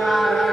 na na